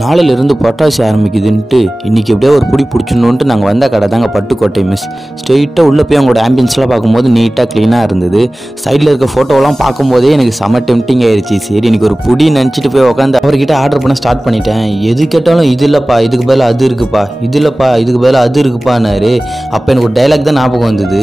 நாளிலிருந்து பொட்டாசி ஆரம்பிக்குதுன்ட்டு இன்றைக்கி எப்படியோ ஒரு புடி பிடிச்சணுன்ட்டு நாங்கள் வந்த கடை தாங்க பட்டுக்கோட்டை மிஸ் ஸ்ட்ரெயிட்டாக உள்ளே போய் அவங்களோட ஆம்பியன்ஸ்லாம் பார்க்கும்போது நீட்டாக க்ளீனாக இருந்தது. சைடில் இருக்க ஃபோட்டோலாம் பார்க்கும்போதே எனக்கு செம டெம்டிங் ஆயிடுச்சு சரி எனக்கு ஒரு புடி நினச்சிட்டு போய் உட்காந்து அவர்கிட்ட ஆர்டர் பண்ண ஸ்டார்ட் பண்ணிட்டேன். எது கேட்டாலும் இது இல்லைப்பா இதுக்கு பதிலாக அது இருக்குப்பா இது இல்லைப்பா இதுக்கு பதிலாக அது இருக்குப்பான்னாரு. அப்போ எனக்கு ஒரு டைலாக் தான் ஞாபகம் வந்தது.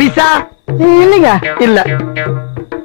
பிசா இல்லைங்க இல்ல.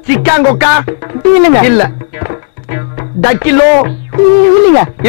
சிக்காங்கொக்கா இல்லைங்க இல்ல. டக்கிலோ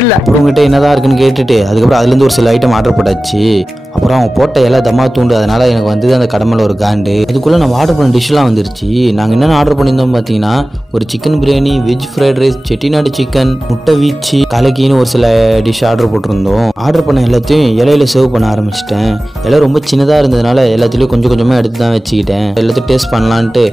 இல்ல. அப்புறம் உங்ககிட்ட என்னதான் இருக்குன்னு கேட்டுட்டு அதுக்கப்புறம் அதுலேருந்து ஒரு சில ஐட்டம் ஆர்டர் போட்டாச்சு. அப்புறம் அவங்க போட்ட எல்லாம் தம்மா தூண்டு அதனால எனக்கு வந்து அந்த கடமையில் ஒரு காண்டு. இதுக்குள்ளே நம்ம ஆர்டர் பண்ண டிஷ்லாம் வந்துருச்சு. நாங்கள் என்னென்ன ஆர்டர் பண்ணியிருந்தோம் பார்த்தீங்கன்னா ஒரு chicken biryani veg fried rice Chettinad chicken முட்டை வீச்சு கலக்கின்னு ஒரு சில டிஷ் ஆர்டர் போட்டிருந்தோம். ஆர்டர் பண்ண எல்லாத்தையும் இலையில சர்வ் பண்ண ஆரம்பிச்சிட்டேன். இலை ரொம்ப சின்னதாக இருந்ததுனால எல்லாத்துலேயும் கொஞ்சம் கொஞ்சமாக எடுத்து தான் வச்சுக்கிட்டேன். எல்லாத்தையும் டேஸ்ட் பண்ணலான்ட்டு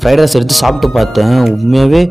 ஃப்ரைட் ரைஸ் எடுத்து சாப்பிட்டு பார்த்தேன். உண்மையாகவே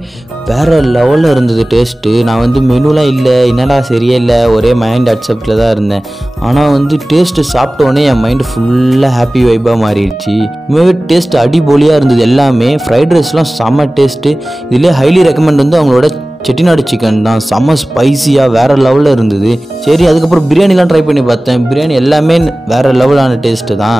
வேற லெவலில் இருந்தது டேஸ்ட்டு நான் வந்து மெனுலாம் இல்லை என்னடா சரியே இல்லை ஒரே மைண்ட் அக்செப்டில் தான் இருந்தேன். ஆனால் வந்து டேஸ்ட்டு சாப்பிட்ட உடனே என் மைண்டு ஃபுல்லாக ஹாப்பி வைப்பாக மாறிடுச்சு. உண்மையாகவே டேஸ்ட் அடிபொலியாக இருந்தது எல்லாமே. ஃப்ரைட் ரைஸ்லாம் செம்ம டேஸ்ட்டு இதுலேயே ஹைலி ரெக்கமெண்ட் வந்து அவங்களோட செட்டிநாடு சிக்கன் தான். செம்ம ஸ்பைசியாக வேற லெவலில் இருந்தது. சரி அதுக்கப்புறம் பிரியாணிலாம் ட்ரை பண்ணி பார்த்தேன். பிரியாணி எல்லாமே வேற லெவலான டேஸ்ட்டு தான்.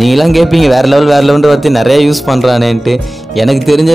நீங்களாம் கேட்பீங்க வேற லெவல் வேற லெவல்ன்ற வார்த்தை நிறைய யூஸ் பண்ணுறானேன்ட்டு எனக்கு தெரிஞ்ச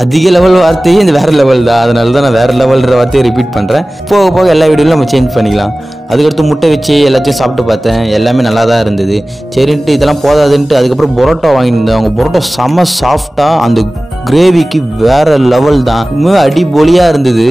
அதிக லெவல் வார்த்தையே இந்த வேற லெவல் தான். அதனால தான் நான் வேற லெவல்ன்ற வார்த்தையை ரிப்பீட் பண்ணுறேன் போக போக எல்லா வீடியோலையும் நம்ம சேஞ்ச் பண்ணிக்கலாம். அதுக்கடுத்து முட்டை வச்சு எல்லாத்தையும் சாப்பிட்டு பார்த்தேன். எல்லாமே நல்லா தான் இருந்தது. சரின்ட்டு இதெல்லாம் போதாதுன்ட்டு அதுக்கப்புறம் பரோட்டா வாங்கியிருந்தேன் அவங்க பரோட்டா செம்ம சாஃப்டாக அந்த கிரேவிக்கு வேற லெவல் தான். உண்மையாக அடிபொலியாக இருந்தது.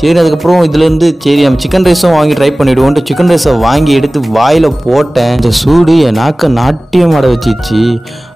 சரி அதுக்கப்புறம் இதுலேருந்து சரி நம்ம சிக்கன் ரைஸும் வாங்கி ட்ரை பண்ணிவிடுவோன்ட்டு சிக்கன் ரைஸை வாங்கி எடுத்து வாயில் போட்டேன். இந்த சூடு என் நாக்க நாட்டியம் அட வச்சிருச்சு.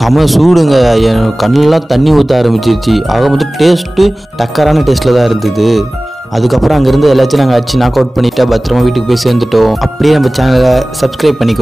நம்ம சூடுங்க. என் கண்ணெல்லாம் தண்ணி ஊற்ற ஆரம்பிச்சிருச்சு. ஆக மொத்தம் டேஸ்ட்டு டக்கரான டேஸ்ட்டில் தான் இருந்தது. அதுக்கப்புறம் அங்கேருந்து எல்லாத்தையும் நாங்கள் அடிச்சு நாக் அவுட் பண்ணிட்டா பத்திரமா வீட்டுக்கு போய் சேர்ந்துட்டோம். அப்படியே நம்ம சேனலை சப்ஸ்கிரைப் பண்ணிக்கோ.